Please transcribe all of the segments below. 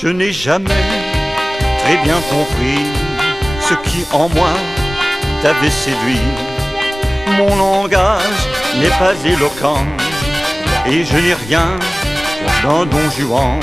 Je n'ai jamais très bien compris ce qui en moi t'avait séduit. Mon langage n'est pas éloquent et je n'ai rien d'un don juan.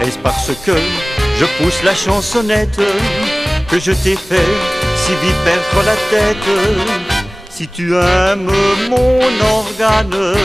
Est-ce parce que je pousse la chansonnette que je t'ai fait si vite perdre la tête? Si tu aimes mon organe,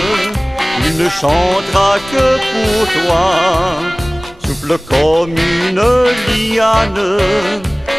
il ne chantera que pour toi. Souple comme une liane,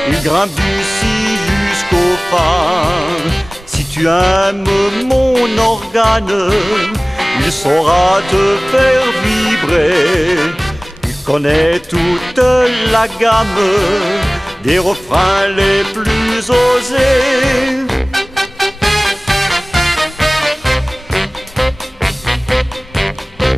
il grimpe d'ici jusqu'au fin. Si tu aimes mon organe, il saura te faire vibrer. Il connaît toute la gamme des refrains les plus osés.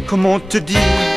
Comment te dire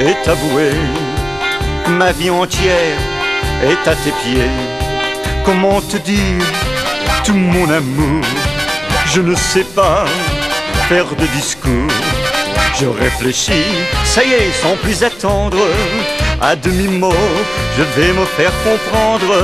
et t'avouer ma vie entière est à tes pieds. Comment te dire tout mon amour Je ne sais pas faire de discours. Je réfléchis, ça y est, sans plus attendre. À demi-mot, je vais me faire comprendre.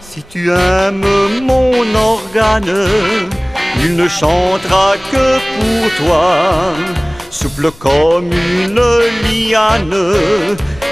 Si tu aimes mon organe, il ne chantera que pour toi. Souple comme une liane,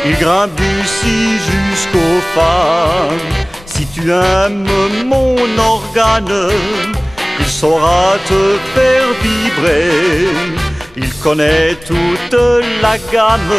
il grimpe d'ici jusqu'au fin. Si tu aimes mon organe, il saura te faire vibrer. Il connaît toute la gamme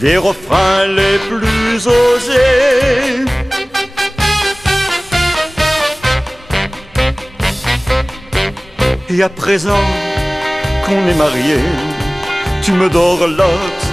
des refrains les plus osés. Et à présent qu'on est marié, tu me dorlotes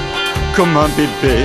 comme un bébé.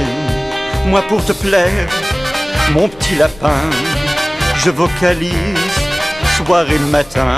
Moi pour te plaire, mon petit lapin, je vocalise soir et matin.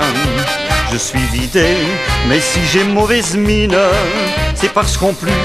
Je suis vidé, mais si j'ai mauvaise mine, c'est parce qu'en plus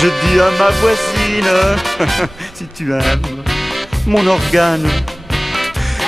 je dis à ma voisine, si tu aimes mon organe,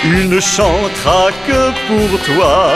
il ne chantera que pour toi,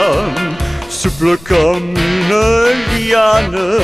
souple comme une liane,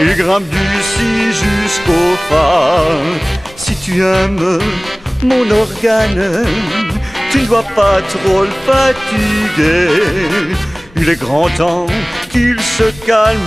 il grimpe d'ici jusqu'au fin. Si tu aimes mon organe, tu ne dois pas trop le fatiguer. Il est grand temps qu'il se calme,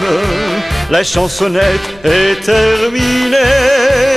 la chansonnette est terminée.